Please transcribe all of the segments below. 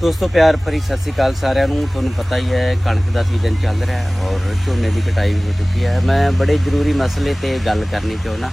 ਦੋਸਤੋ, ਪਿਆਰ ਭਰੀ ਸਤਿ ਸ਼੍ਰੀ ਅਕਾਲ ਸਾਰਿਆਂ ਨੂੰ। ਤੁਹਾਨੂੰ ਪਤਾ ਹੀ ਹੈ, ਕਣਕ ਦਾ ਸੀਜ਼ਨ ਚੱਲ ਰਿਹਾ ਹੈ ਔਰ ਝੋਨੇ ਦੀ ਕਟਾਈ ਵੀ ਹੋ ਚੁੱਕੀ ਹੈ। ਮੈਂ ਬੜੇ ਜ਼ਰੂਰੀ ਮਸਲੇ ਤੇ ਗੱਲ ਕਰਨੀ ਚਾਹੁੰਦਾ।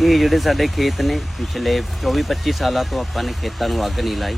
ਇਹ ਜਿਹੜੇ ਸਾਡੇ ਖੇਤ ਨੇ, ਪਿਛਲੇ 24-25 ਸਾਲਾਂ ਤੋਂ ਆਪਾਂ ਨੇ ਖੇਤਾਂ ਨੂੰ ਅੱਗ ਨਹੀਂ ਲਾਈ।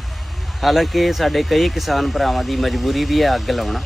ਹਾਲਾਂਕਿ ਸਾਡੇ ਕਈ ਕਿਸਾਨ ਭਰਾਵਾਂ ਦੀ ਮਜਬੂਰੀ ਵੀ ਹੈ ਅੱਗ ਲਾਉਣਾ।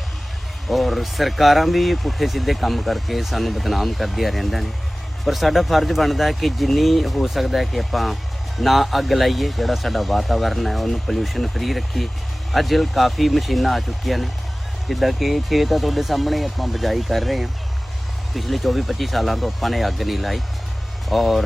ਔਰ ਸਰਕਾਰਾਂ ਵੀ ਪੁੱਠੇ ਸਿੱਧੇ ਕੰਮ ਕਰਕੇ ਸਾਨੂੰ ਬਦਨਾਮ ਕਰਦੀਆਂ ਰਹਿੰਦੀਆਂ ਨੇ। ਪਰ ਸਾਡਾ ਫਰਜ਼ ਬਣਦਾ ਹੈ ਕਿ ਜਿੰਨੀ ਹੋ ਸਕਦਾ ਹੈ ਕਿ ਆਪਾਂ ਨਾ ਅੱਗ ਲਾਈਏ, ਜਿਹੜਾ ਸਾਡਾ ਵਾਤਾਵਰਨ ਹੈ, ਉਹਨੂੰ ਪੋਲਿਊਸ਼ਨ ਫ੍ਰੀ ਰੱਖੀਏ। ਅੱਜ ਕੱਲ੍ਹ ਕਾਫੀ ਮਸ਼ੀਨਾਂ ਆ ਚੁੱਕੀਆਂ ਨੇ, ਜਿੱਦਾਂ ਕਿ ਖੇਤ ਆ ਤੁਹਾਡੇ ਸਾਹਮਣੇ ਆਪਾਂ ਬਜਾਈ ਕਰ ਰਹੇ ਹਾਂ। ਪਿਛਲੇ 24-25 ਸਾਲਾਂ ਤੋਂ ਆਪਾਂ ਨੇ ਅੱਗ ਨਹੀਂ ਲਾਈ। ਔਰ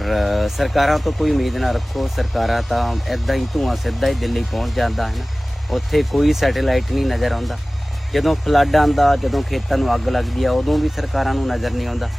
ਸਰਕਾਰਾਂ ਤੋਂ ਕੋਈ ਉਮੀਦ ਨਾ ਰੱਖੋ, ਸਰਕਾਰਾਂ ਤਾਂ ਐਦਾਂ ਹੀ ਧੂਆਂ ਸਿੱਧਾ ਹੀ ਦਿੱਲੀ ਪਹੁੰਚ ਜਾਂਦਾ ਹੈ ਨਾ। ਉੱਥੇ ਕੋਈ ਸੈਟੇਲਾਈਟ ਨਹੀਂ ਨਜ਼ਰ ਆਉਂਦਾ। ਜਦੋਂ ਫਲੱਡ ਆਂਦਾ ਜਦੋਂ ਖੇਤਾਂ ਨੂੰ ਅੱਗ ਲੱਗਦੀ ਆ, ਉਦੋਂ ਵੀ ਸਰਕਾਰਾਂ ਨੂੰ ਨਜ਼ਰ ਨਹੀਂ ਆਉਂਦਾ।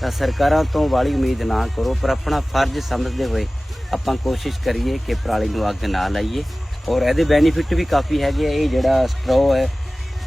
ਤਾਂ ਸਰਕਾਰਾਂ ਤੋਂ ਵਾਲੀ ਉਮੀਦ ਨਾ ਕਰੋ, ਪਰ ਆਪਣਾ ਫਰਜ਼ ਸਮਝਦੇ ਹੋਏ ਆਪਾਂ ਕੋਸ਼ਿਸ਼ ਕਰੀਏ ਕਿ ਪਰਾਲੀ ਨੂੰ ਅੱਗ ਨਾ ਲਾਈਏ। ਔਰ ਇਹਦੇ ਬੈਨੀਫਿਟ ਵੀ ਕਾਫੀ ਹੈਗੇ ਆ। ਇਹ ਜਿਹੜਾ ਸਟ੍ਰੋ ਹੈ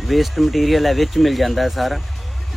ਵੇਸਟ ਮਟੀਰੀਅਲ ਹੈ, ਵਿੱਚ ਮਿਲ ਜਾਂਦਾ ਹੈ ਸਾਰਾ।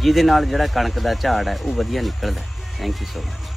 ਜਿਹਦੇ ਨਾਲ ਜਿਹੜਾ ਕਣਕ ਦਾ ਝਾੜ ਹੈ, ਉਹ ਵਧੀਆ ਨਿਕਲਦਾ ਥੈਂਕ ਯੂ ਸੋ ਮਚ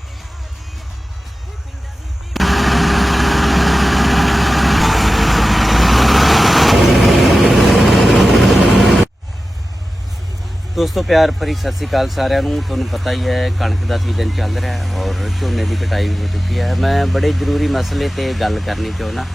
ਦੋਸਤੋ, ਪਿਆਰ ਭਰੀ ਸਤਿ ਸ਼੍ਰੀ ਅਕਾਲ ਸਾਰਿਆਂ ਨੂੰ। ਤੁਹਾਨੂੰ ਪਤਾ ਹੀ ਹੈ, ਕਣਕ ਦਾ ਸੀਜ਼ਨ ਚੱਲ ਰਿਹਾ ਹੈ ਔਰ ਝੋਨੇ ਦੀ ਕਟਾਈ ਵੀ ਹੋ ਚੁੱਕੀ ਹੈ। ਮੈਂ ਬੜੇ ਜ਼ਰੂਰੀ ਮਸਲੇ ਤੇ ਗੱਲ ਕਰਨੀ ਚਾਹੁੰਦਾ।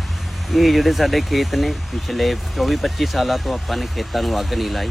ਇਹ ਜਿਹੜੇ ਸਾਡੇ ਖੇਤ ਨੇ, ਪਿਛਲੇ 24-25 ਸਾਲਾਂ ਤੋਂ ਆਪਾਂ ਨੇ ਖੇਤਾਂ ਨੂੰ ਅੱਗ ਨਹੀਂ ਲਾਈ।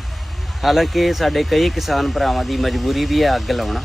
ਹਾਲਾਂਕਿ ਸਾਡੇ ਕਈ ਕਿਸਾਨ ਭਰਾਵਾਂ ਦੀ ਮਜਬੂਰੀ ਵੀ ਹੈ ਅੱਗ ਲਾਉਣਾ।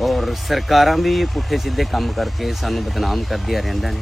ਔਰ ਸਰਕਾਰਾਂ ਵੀ ਪੁੱਠੇ ਸਿੱਧੇ ਕੰਮ ਕਰਕੇ ਸਾਨੂੰ ਬਦਨਾਮ ਕਰਦੀਆਂ ਰਹਿੰਦੀਆਂ ਨੇ।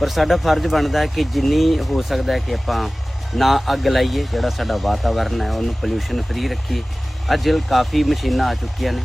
ਪਰ ਸਾਡਾ ਫਰਜ਼ ਬਣਦਾ ਹੈ ਕਿ ਜਿੰਨੀ ਹੋ ਸਕਦਾ ਹੈ ਕਿ ਆਪਾਂ ਨਾ ਅੱਗ ਲਾਈਏ, ਜਿਹੜਾ ਸਾਡਾ ਵਾਤਾਵਰਨ ਹੈ, ਉਹਨੂੰ ਪੋਲਿਊਸ਼ਨ ਫ੍ਰੀ ਰੱਖੀਏ। ਅੱਜ ਕਾਫੀ ਮਸ਼ੀਨਾਂ ਆ ਚੁੱਕੀਆਂ ਨੇ।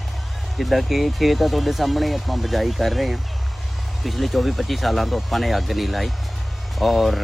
ਜਿੱਦਾਂ ਕਿ ਖੇਤ ਆ ਤੁਹਾਡੇ ਸਾਹਮਣੇ, ਆਪਾਂ ਬਜਾਈ ਕਰ ਰਹੇ ਹਾਂ। ਪਿਛਲੇ 24-25 ਸਾਲਾਂ ਤੋਂ ਆਪਾਂ ਨੇ ਅੱਗ ਨਹੀਂ ਲਾਈ। ਔਰ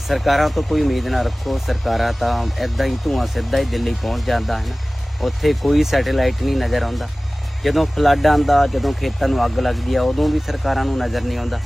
ਸਰਕਾਰਾਂ ਤੋਂ ਕੋਈ ਉਮੀਦ ਨਾ ਰੱਖੋ। ਸਰਕਾਰਾਂ ਤਾਂ ਐਦਾਂ ਹੀ ਧੂਆਂ ਸਿੱਧਾ ਹੀ ਦਿੱਲੀ ਪਹੁੰਚ ਜਾਂਦਾ ਹੈ ਨਾ। ਉੱਥੇ ਕੋਈ ਸੈਟੇਲਾਈਟ ਨਹੀਂ ਨਜ਼ਰ ਆਉਂਦਾ। ਜਦੋਂ ਫਲੱਡ ਆਂਦਾ ਜਦੋਂ ਖੇਤਾਂ ਨੂੰ ਅੱਗ ਲੱਗਦੀ ਆ, ਉਦੋਂ ਵੀ ਸਰਕਾਰਾਂ ਨੂੰ ਨਜ਼ਰ ਨਹੀਂ ਆਉਂਦਾ।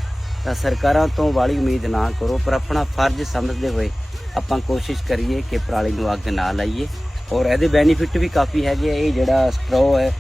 ਤਾਂ ਸਰਕਾਰਾਂ ਤੋਂ ਵਾਲੀ ਉਮੀਦ ਨਾ ਕਰੋ, ਪਰ ਆਪਣਾ ਫਰਜ਼ ਸਮਝਦੇ ਹੋਏ ਆਪਾਂ ਕੋਸ਼ਿਸ਼ ਕਰੀਏ ਕਿ ਪਰਾਲੀ ਨੂੰ ਅੱਗ ਨਾ ਲਾਈਏ। ਔਰ ਇਹਦੇ ਬੈਨੀਫਿਟ ਵੀ ਕਾਫੀ ਹੈਗੇ ਆ। ਇਹ ਜਿਹੜਾ ਸਟ੍ਰੋ ਹੈ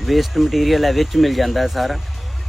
ਵੇਸਟ ਮਟੀਰੀਅਲ ਹੈ, ਵਿੱਚ ਮਿਲ ਜਾਂਦਾ ਸਾਰਾ।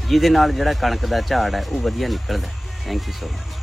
ਜਿਹਦੇ ਨਾਲ ਜਿਹੜਾ ਕਣਕ ਦਾ ਝਾੜ ਹੈ, ਉਹ ਵਧੀਆ ਨਿਕਲਦਾ ਥੈਂਕ ਯੂ ਸੋ ਮਚ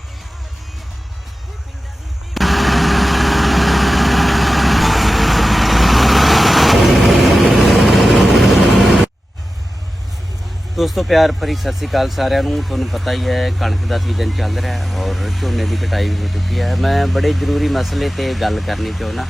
ਦੋਸਤੋ, ਪਿਆਰ ਭਰੀ ਸਤਿ ਸ਼੍ਰੀ ਅਕਾਲ ਸਾਰਿਆਂ ਨੂੰ। ਤੁਹਾਨੂੰ ਪਤਾ ਹੀ ਹੈ, ਕਣਕ ਦਾ ਸੀਜ਼ਨ ਚੱਲ ਰਿਹਾ ਹੈ ਔਰ ਝੋਨੇ ਦੀ ਕਟਾਈ ਵੀ ਹੋ ਚੁੱਕੀ ਹੈ। ਮੈਂ ਬੜੇ ਜ਼ਰੂਰੀ ਮਸਲੇ ਤੇ ਗੱਲ ਕਰਨੀ ਚਾਹੁੰਦਾ।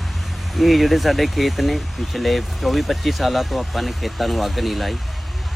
ਇਹ ਜਿਹੜੇ ਸਾਡੇ ਖੇਤ ਨੇ, ਪਿਛਲੇ 24-25 ਸਾਲਾਂ ਤੋਂ ਆਪਾਂ ਨੇ ਖੇਤਾਂ ਨੂੰ ਅੱਗ ਨਹੀਂ ਲਾਈ।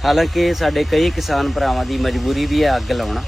ਹਾਲਾਂਕਿ ਸਾਡੇ ਕਈ ਕਿਸਾਨ ਭਰਾਵਾਂ ਦੀ ਮਜਬੂਰੀ ਵੀ ਹੈ ਅੱਗ ਲਾਉਣਾ।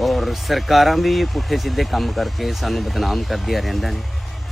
ਔਰ ਸਰਕਾਰਾਂ ਵੀ ਪੁੱਠੇ ਸਿੱਧੇ ਕੰਮ ਕਰਕੇ ਸਾਨੂੰ ਬਦਨਾਮ ਕਰਦੀਆਂ ਰਹਿੰਦੀਆਂ ਨੇ।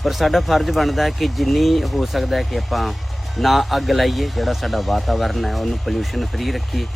ਪਰ ਸਾਡਾ ਫਰਜ਼ ਬਣਦਾ ਹੈ ਕਿ ਜਿੰਨੀ ਹੋ ਸਕਦਾ ਹੈ ਕਿ ਆਪਾਂ ਨਾ ਅੱਗ ਲਾਈਏ, ਜਿਹੜਾ ਸਾਡਾ ਵਾਤਾਵਰਨ ਹੈ, ਉਹਨੂੰ ਪੋਲਿਊਸ਼ਨ ਫ੍ਰੀ ਰੱਖੀਏ।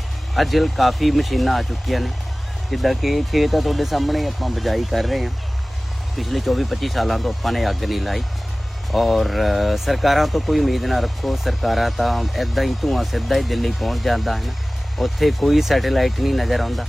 ਅੱਜ ਕੱਲ੍ਹ ਕਾਫੀ ਮਸ਼ੀਨਾਂ ਆ ਚੁੱਕੀਆਂ ਨੇ। ਜਿੱਦਾਂ ਕਿ ਖੇਤ ਆ ਤੁਹਾਡੇ ਸਾਹਮਣੇ ਆਪਾਂ ਬਜਾਈ ਕਰ ਰਹੇ ਹਾਂ। ਪਿਛਲੇ 24-25 ਸਾਲਾਂ ਤੋਂ ਆਪਾਂ ਨੇ ਅੱਗ ਨਹੀਂ ਲਾਈ। ਔਰ ਸਰਕਾਰਾਂ ਤੋਂ ਕੋਈ ਉਮੀਦ ਨਾ ਰੱਖੋ। ਸਰਕਾਰਾਂ ਤਾਂ ਐਦਾਂ ਹੀ ਧੂਆਂ ਸਿੱਧਾ ਹੀ ਦਿੱਲੀ ਪਹੁੰਚ ਜਾਂਦਾ ਹੈ ਨਾ। ਉੱਥੇ ਕੋਈ ਸੈਟੇਲਾਈਟ ਨਹੀਂ ਨਜ਼ਰ ਆਉਂਦਾ।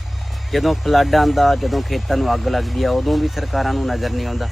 ਜਦੋਂ ਫਲੱਡ ਆਂਦਾ ਜਦੋਂ ਖੇਤਾਂ ਨੂੰ ਅੱਗ ਲੱਗਦੀ ਆ, ਉਦੋਂ ਵੀ ਸਰਕਾਰਾਂ ਨੂੰ ਨਜ਼ਰ ਨਹੀਂ ਆਉਂਦਾ।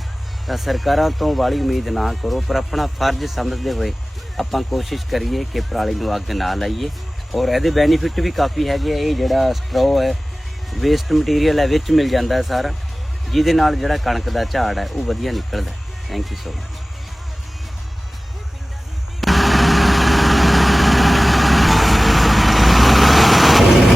ਤਾਂ ਸਰਕਾਰਾਂ ਤੋਂ ਵਾਲੀ ਉਮੀਦ ਨਾ ਕਰੋ, ਪਰ ਆਪਣਾ ਫਰਜ਼ ਸਮਝਦੇ ਹੋਏ ਆਪਾਂ ਕੋਸ਼ਿਸ਼ ਕਰੀਏ ਕਿ ਪਰਾਲੀ ਨੂੰ ਅੱਗ ਨਾ ਲਾਈਏ। ਔਰ ਇਹਦੇ ਬੈਨੀਫਿਟ ਵੀ ਕਾਫੀ ਹੈਗੇ ਆ, ਇਹ ਜਿਹੜਾ ਸਟ੍ਰੋ ਹੈ ਵੇਸਟ ਮਟੀਰੀਅਲ ਹੈ, ਵਿੱਚ ਮਿਲ ਜਾਂਦਾ ਹੈ ਸਾਰਾ। ਜਿਹਦੇ ਨਾਲ ਜਿਹੜਾ ਕਣਕ ਦਾ ਝਾੜ ਹੈ, ਉਹ ਵਧੀਆ ਨਿਕਲਦਾ ਥੈਂਕ ਯੂ ਸੋ ਮਚ